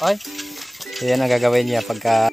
Ay. So yan ang gagawin niya pagka...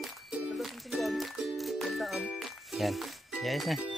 Yan. Yes na.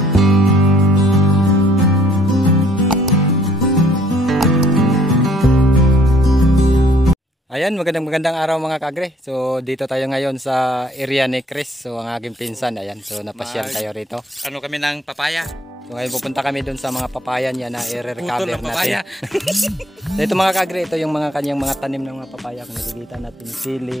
Ayan, magandang magandang araw mga kagre. So dito tayo ngayon sa area ni Chris. So ang aking pinsan, ayan. So napasyal tayo rito. Ano kami ng papaya? So ngayon pupunta kami doon sa mga papaya niya na i-recover papaya. natin. So, ito mga kagre, ito yung mga kanyang mga tanim ng mga papaya. Kung nakikita natin sili.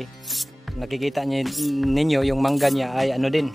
Nakikita niyo, ninyo yung mangga niya ay ano din.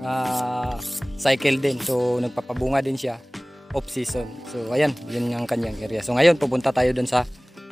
ah, cycle din. So nagpapabunga din siya off season. So ayan, yun ang kanyang area. So ngayon pupunta tayo doon sa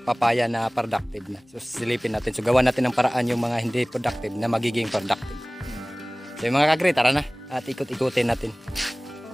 papaya na productive na. So silipin natin. So gawa natin ng paraan yung mga hindi productive na magiging productive. So yung mga kagre, tara na. At ikot-ikutin natin.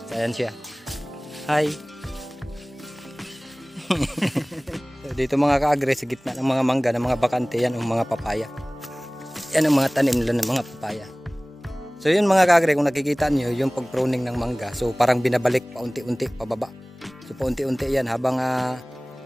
So ayan siya. Hi. so, dito mga kaagre sa gitna ng mga mangga, ng mga bakante yan, ang mga papaya. Yan ang mga tanim nila ng mga papaya. So yun mga kaagre, kung nakikita nyo, yung pag-pruning ng mangga, so parang binabalik paunti-unti pababa. So paunti-unti yan, habang ah,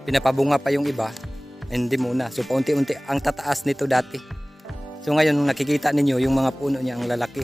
pinapabunga pa yung iba, hindi muna. So paunti-unti, ang tataas nito dati. So ngayon, nakikita ninyo, yung mga puno niya ang lalaki.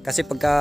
Kasi pagka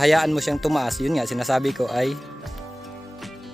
hayaan mo siyang tumaas, yun nga, sinasabi ko ay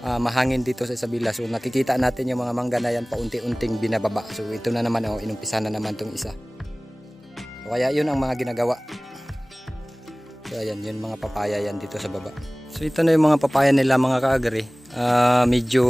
ah, mahangin dito sa Isabela. So nakikita natin yung mga mangga na yan paunti-unting binababa. So ito na naman, oh, inumpisa na naman tong isa. So, kaya yun ang mga ginagawa. So ayan, yun mga papaya yan dito sa baba. So ito na yung mga papaya nila mga kaagri. Ah, medyo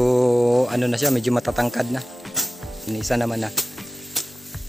ano na siya, medyo matatangkad na. Sinisa naman na.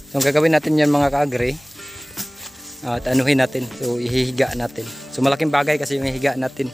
So ang gagawin natin yan mga kaagri, at anuhin natin. So ihihiga natin. So malaking bagay kasi yung ihiga natin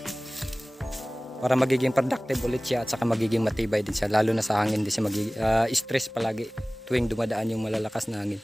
para magiging productive ulit siya at saka magiging matibay din siya lalo na sa hangin din siya magiging stress palagi tuwing dumadaan yung malalakas na hangin.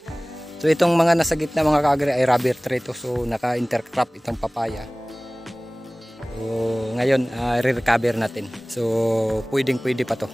So itong mga nasa gitna mga kaagri ay rubber tree to so naka-intercrop itong papaya. So ngayon ah, re-recover natin. So pwedeng pwede pa to.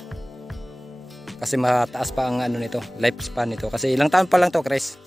Kasi mataas pa ang ano nito, lifespan nito. Kasi ilang taon pa lang to, Chris?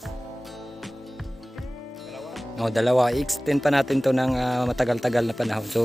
No, dalawa. I-extend pa natin to ng ah, matagal-tagal na panahon. So,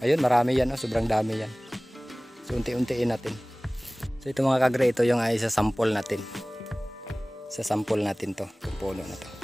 ayun, marami yan. Oh, sobrang dami yan. So, unti-untiin natin. So, ito mga kagre, ito yung ay sa sample natin. Sa sample natin to, yung puno na to.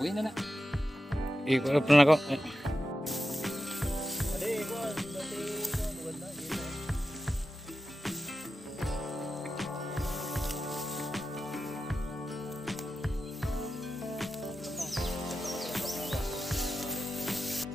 Buhay na na. Ikulap na ako.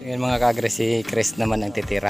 Ngayon mga kagre, si Chris naman ang titira.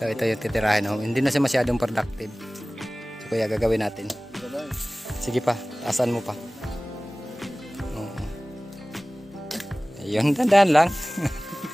So ito yung titirahin. No? Hindi na siya masyadong productive. So kaya gagawin natin. Sige pa, asan mo pa? Ayun, dandan lang.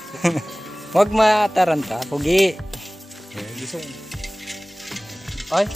Huwag mataranta, pugi. Ay.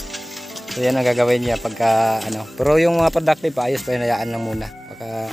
So yan ang gagawin niya pagka ano. Pero yung mga productive pa, ayos pa yun, hayaan lang muna. Pagka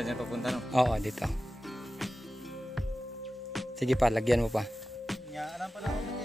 Maganda dyan papunta no. Oo, dito. Sige pa, lagyan mo pa. Nyaanan pa na ako ng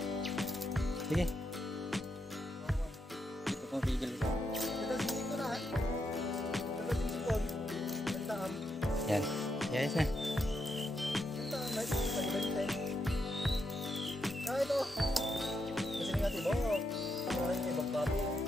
Sige. Dito ko pigil. Yan. Yes na. Ah, ito. Kasi nga ito, bok. Parang yung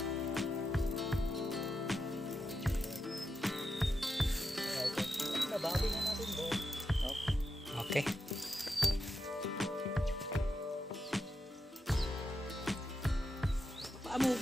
Paamo.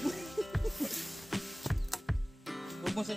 Huwag mo sa...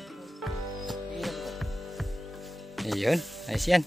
Iyan ko. Ayun. Ayos yan.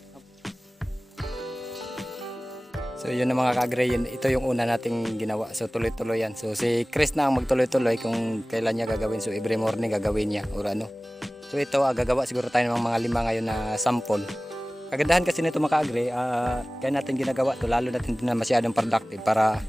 So yun na mga kagre, yun, ito yung una nating ginawa. So tuloy-tuloy yan. So si Chris na ang magtuloy-tuloy kung kailan niya gagawin. So every morning gagawin niya or ano. So ito, ah, gagawa siguro tayo ng mga lima ngayon na sample. Kagandahan kasi nito mga kagre, ah, kaya natin ginagawa to lalo natin din na masyadong productive para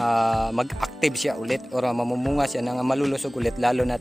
ah, mag-active siya ulit or mamumunga siya nang malulusog ulit lalo na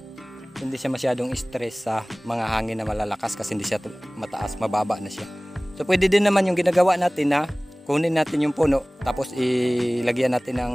hindi siya masyadong stress sa mga hangin na malalakas kasi hindi siya mataas, mababa na siya. So pwede din naman yung ginagawa natin na kunin natin yung puno tapos ilagyan natin ng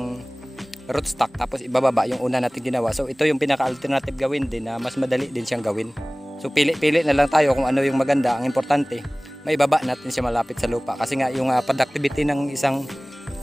rootstock tapos ibababa yung una natin ginawa. So ito yung pinaka-alternative gawin din na mas madali din siyang gawin. So pili-pili na lang tayo kung ano yung maganda. Ang importante, maibaba natin siya malapit sa lupa kasi nga yung ah, productivity ng isang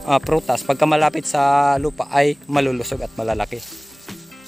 ah, prutas pagka malapit sa lupa ay malulusog at malalaki.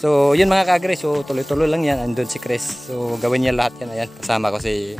So, yun mga kagre. So, tuloy-tuloy lang yan. Andun si Chris. So, gawin niya lahat yan. Ayan, kasama ko si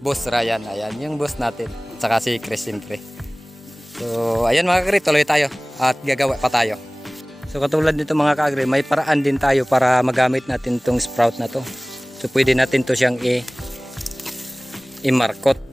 Boss Ryan. Ayan, yung boss natin. At saka si Chris siyempre. So, ayan mga kagre. Tuloy tayo. At gagawa pa tayo. So, katulad nito mga kagre, may paraan din tayo para magamit natin tong sprout na to. So, pwede natin to siyang i-markot.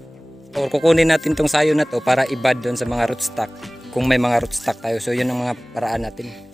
Or kukunin natin tong sayo na to para ibad doon sa mga rootstock. Kung may mga rootstock tayo. So, yun ang mga paraan natin.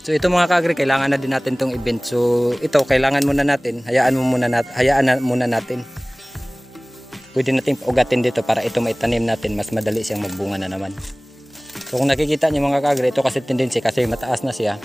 So ito mga kagre, kailangan na din natin tong event. So ito kailangan muna natin, hayaan mo muna natin, hayaan na muna natin. Pwede nating ugatin dito para ito maitanim natin, mas madali siyang magbunga na naman. So kung nakikita niyo mga kagre, ito kasi tendency kasi mataas na siya.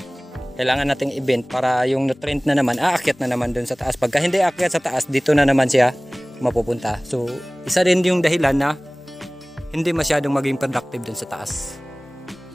Kailangan nating event para yung nutrient na naman, aakyat na naman dun sa taas. Pagka hindi aakyat sa taas, dito na naman siya mapupunta. So isa din yung dahilan na hindi masyadong maging productive dun sa taas.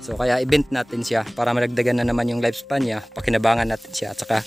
So kaya event natin siya para malagdagan na naman yung lifespan niya, pakinabangan natin siya at saka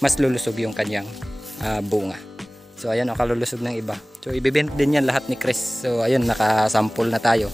mas lulusog yung kanyang ah, bunga. So ayan ang kalulusog ng iba. So ibibent din yan lahat ni Chris. So ayun nakasample na tayo.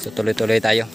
So tuloy-tuloy tayo.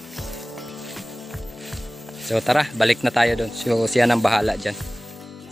So tara, balik na tayo doon. So siya nang bahala dyan.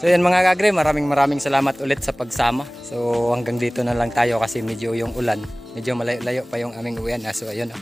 So yan mga kagre, maraming maraming salamat ulit sa pagsama. So hanggang dito na lang tayo kasi medyo yung ulan. Medyo malayo-layo pa yung aming uwian. Ah, So ayun oh.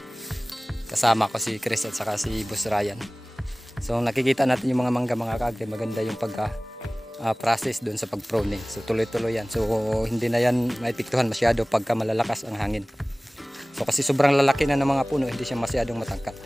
Kasama ko si Chris at saka si Boss Ryan. So nakikita natin yung mga mangga mga kagre, maganda yung pagka ah, process doon sa pag-pruning. So tuloy-tuloy yan. So hindi na yan maipiktuhan masyado pagka malalakas ang hangin. So kasi sobrang lalaki na ng mga puno, hindi siya masyadong matangkad.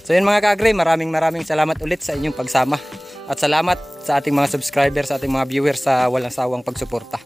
So yun mga kagre, maraming maraming salamat ulit sa inyong pagsama. At salamat sa ating mga subscribers, sa ating mga viewers sa walang sawang pagsuporta.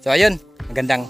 So ayun, magandang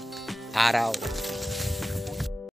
araw.